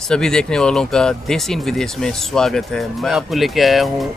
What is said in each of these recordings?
सभी देखने वालों का देसी इन विदेश में स्वागत है। मैं आपको लेके आया हूँ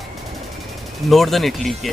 नॉर्दर्न इटली के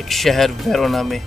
एक शहर वेरोना में,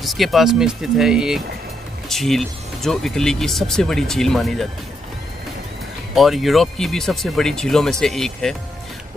जिसके पास में स्थित है एक झील, जो इटली की सबसे बड़ी झील मानी जाती है। और यूरोप की भी सबसे बड़ी झीलों में से एक है।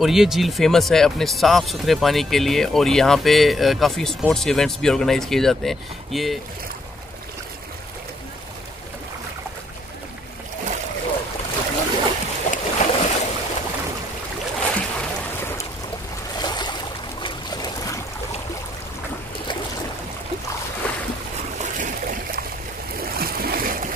और ये झील फ़ेमस है अपने साफ़ सुथरे पानी के लिए, और यहाँ पे काफ़ी स्पोर्ट्स इवेंट्स भी ऑर्गेनाइज किए जाते हैं। ये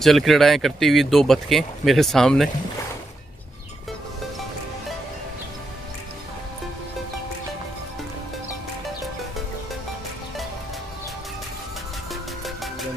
जल क्रीड़ाएँ करती हुई दो बतखें मेरे सामने।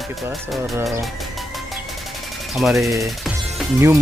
के पास और हमारे न्यू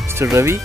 मिस्टर रवि।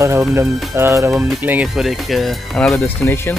और हम और अब हम निकलेंगे फिर एक another destination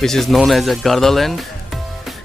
which is known as a Gardaland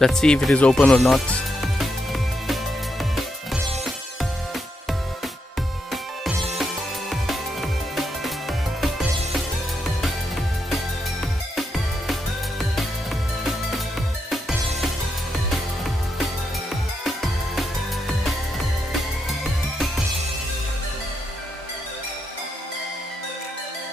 Let's see if it is open or not.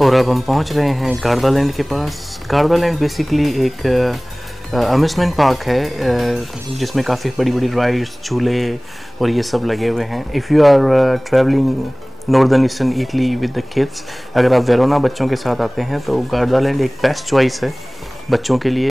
और अब हम पहुँच रहे हैं गार्दा लैंड के पास। गार्दा लैंड बेसिकली एक अम्यूज़मेंट पार्क है जिसमें काफ़ी बड़ी बड़ी राइड्स झूले और ये सब लगे हुए हैं। If you are travelling northern eastern Italy with the kids अगर आप वेरोना बच्चों के साथ आते हैं तो गार्दा लैंड एक बेस्ट चॉइस है बच्चों के लिए।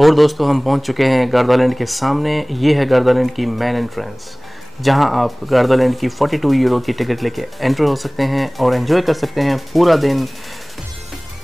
और दोस्तों, हम पहुँच चुके हैं गार्दालैंड के सामने। ये है गार्दालैंड की मेन एंट्रेंस जहाँ आप गार्दालैंड की 42 यूरो की टिकट लेके एंटर हो सकते हैं और एंजॉय कर सकते हैं पूरा दिन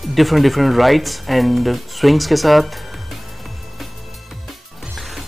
different different rides and swings के साथ।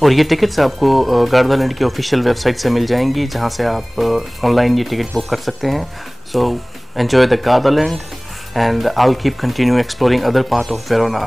और ये टिकट्स आपको गार्दालैंड की ऑफिशियल वेबसाइट से मिल जाएँगी, जहाँ से आप ऑनलाइन ये टिकट बुक कर सकते हैं। So enjoy the Gardaland and I keep continue exploring other part of Verona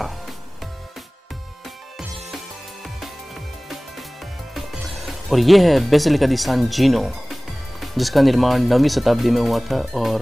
और ये है बेसिलिका दी सान जीनो, जिसका निर्माण नौवीं शताब्दी में हुआ था और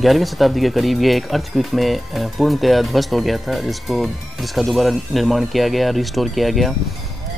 ग्यारहवीं शताब्दी के करीब ये एक अर्थक्विक में पूर्णतया ध्वस्त हो गया था, जिसको, जिसका दोबारा निर्माण किया गया, रिस्टोर किया गया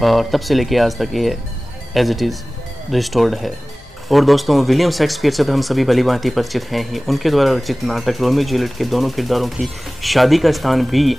और तब से लेके आज तक ये एज इट इज़ रिस्टोर्ड है। और दोस्तों विलियम शेक्सपियर से तो हम सभी भली भांति परिचित हैं ही। उनके द्वारा रचित नाटक रोमियो जूलियट के दोनों किरदारों की शादी का स्थान भी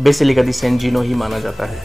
बेसिलिका दी सेंट जीनो ही माना जाता है।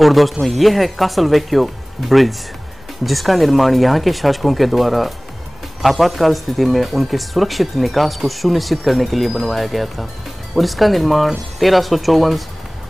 और दोस्तों, ये है कासल वेक्यो ब्रिज जिसका निर्माण यहाँ के शासकों के द्वारा आपातकाल स्थिति में उनके सुरक्षित निकास को सुनिश्चित करने के लिए बनवाया गया था। और इसका निर्माण तेरह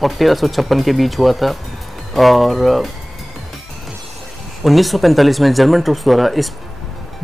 और तेरह के बीच हुआ था और 1945 में जर्मन ट्रूप्स द्वारा इस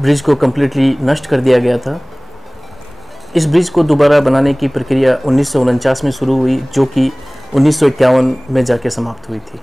ब्रिज को कम्प्लीटली नष्ट कर दिया गया था। इस ब्रिज को दोबारा बनाने की प्रक्रिया उन्नीस सौ उनचास में शुरू हुई, जो कि उन्नीस सौ इक्यावन में जाके समाप्त हुई थी।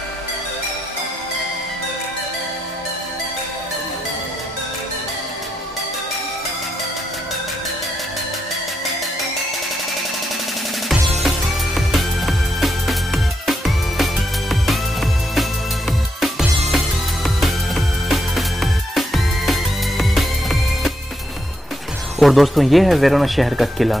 और दोस्तों, ये है वेरोना शहर का किला,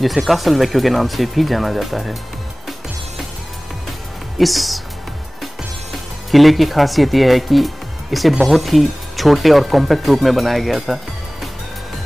जिसे कासल वैक्यू के नाम से भी जाना जाता है। इस किले की खासियत यह है कि इसे बहुत ही छोटे और कॉम्पैक्ट रूप में बनाया गया था।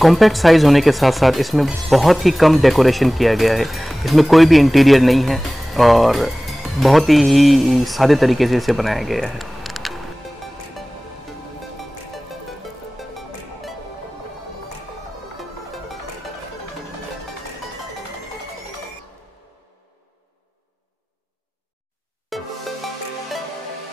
कॉम्पैक्ट साइज़ होने के साथ साथ इसमें बहुत ही कम डेकोरेशन किया गया है। इसमें कोई भी इंटीरियर नहीं है और बहुत ही सादे तरीके से इसे बनाया गया है।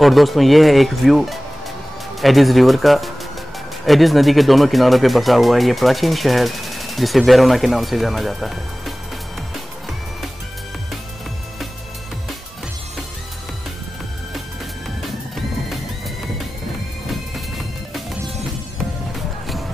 और दोस्तों, ये है एक व्यू एडिज रिवर का। एडिज नदी के दोनों किनारों पे बसा हुआ है ये प्राचीन शहर, जिसे वेरोना के नाम से जाना जाता है।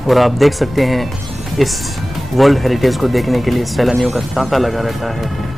और आप देख सकते हैं, इस वर्ल्ड हेरिटेज को देखने के लिए सैलानियों का तांता लगा रहता है।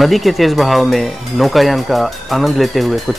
नदी के तेज़ बहाव में नौकायान का आनंद लेते हुए कुछ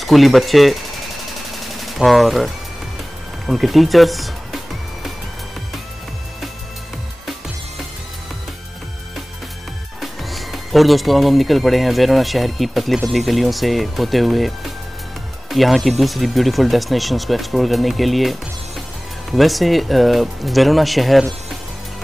स्कूली बच्चे और उनके टीचर्स। और दोस्तों, अब हम निकल पड़े हैं वेरोना शहर की पतली पतली गलियों से होते हुए यहाँ की दूसरी ब्यूटीफुल डेस्टिनेशंस को एक्सप्लोर करने के लिए। वैसे वेरोना शहर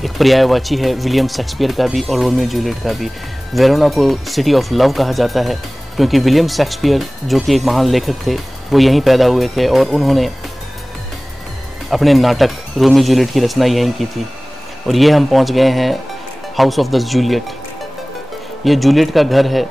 एक पर्यायवाची है विलियम शेक्सपियर का भी और रोमियो जूलियट का भी। वेरोना को सिटी ऑफ़ लव कहा जाता है, क्योंकि विलियम शेक्सपियर, जो कि एक महान लेखक थे, वो यहीं पैदा हुए थे और उन्होंने अपने नाटक रोमियो जूलियट की रचना यहीं की थी। और ये हम पहुँच गए हैं हाउस ऑफ़ द जूलियट ये जूलियट का घर है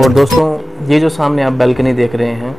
और दोस्तों, ये जो सामने आप बैल्कनी देख रहे हैं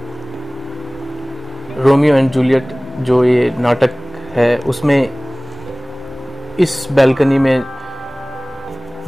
रोमियो एंड जूलियट जो ये नाटक है, उसमें इस बैल्कनी में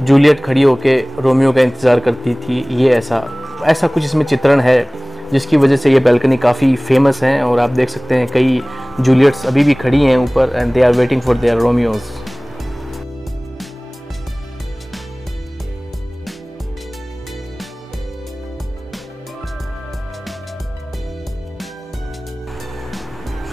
जूलियट खड़ी होके रोमियो का इंतज़ार करती थी, ये ऐसा ऐसा कुछ इसमें चित्रण है, जिसकी वजह से ये बैल्कनी काफ़ी फ़ेमस है, और आप देख सकते हैं कई जूलियट्स अभी भी खड़ी हैं ऊपर and they are waiting for their Romeos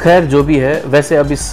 खैर, जो भी है, वैसे अब इस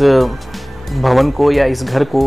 भवन को या इस घर को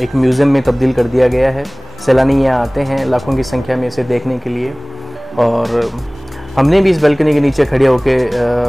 एक म्यूज़ियम में तब्दील कर दिया गया है। सैलानी यहाँ आते हैं लाखों की संख्या में इसे देखने के लिए। और हमने भी इस बैल्कनी के नीचे खड़े होके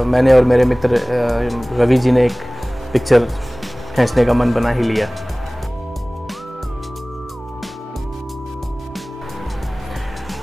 मैंने और मेरे मित्र रवि जी ने एक पिक्चर खींचने का मन बना ही लिया।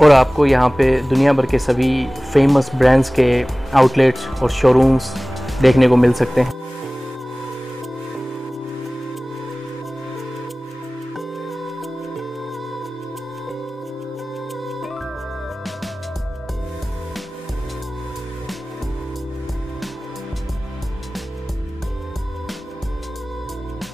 और आपको यहाँ पे दुनिया भर के सभी फ़ेमस ब्रांड्स के आउटलेट्स और शोरूम्स देखने को मिल सकते हैं।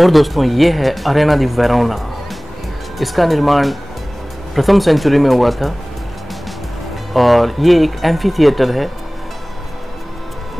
और दोस्तों, ये है अरेना दी वेरोना इसका निर्माण प्रथम सेंचुरी में हुआ था और ये एक एम्फी थिएटर है,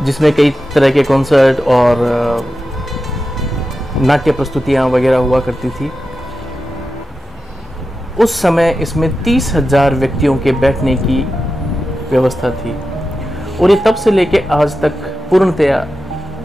जिसमें कई तरह के कॉन्सर्ट और नाट्य प्रस्तुतियाँ वगैरह हुआ करती थी। उस समय इसमें तीस हज़ार व्यक्तियों के बैठने की व्यवस्था थी और ये तब से लेके आज तक पूर्णतया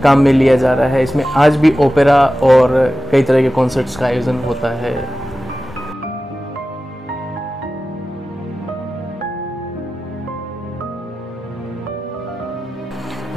काम में लिया जा रहा है। इसमें आज भी ओपेरा और कई तरह के कॉन्सर्ट्स का आयोजन होता है।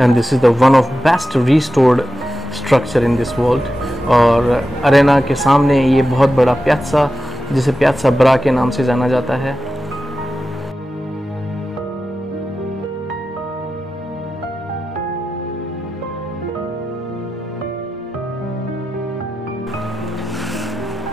And this is the one of best restored structure in this world और अरेना के सामने ये बहुत बड़ा प्यासा जिसे प्यासा ब्रा के नाम से जाना जाता है।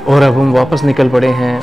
और अब हम वापस निकल पड़े हैं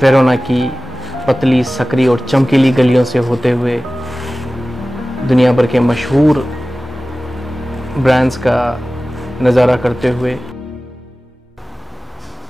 वेरोना की पतली सकरी और चमकीली गलियों से होते हुए दुनिया भर के मशहूर ब्रांड्स का नज़ारा करते हुए।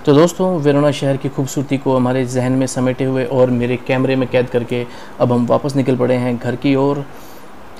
तो दोस्तों, वेरोना शहर की खूबसूरती को हमारे जहन में समेटे हुए और मेरे कैमरे में कैद करके अब हम वापस निकल पड़े हैं घर की ओर।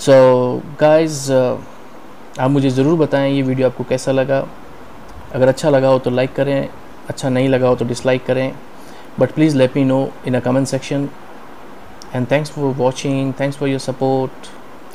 सो गाइस आप मुझे ज़रूर बताएँ ये वीडियो आपको कैसा लगा। अगर अच्छा लगा हो तो लाइक करें अच्छा नहीं लगा हो तो डिसलाइक करें but please let me know in a comment section and thanks for watching thanks for your support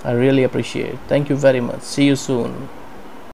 I really appreciate thank you very much see you soon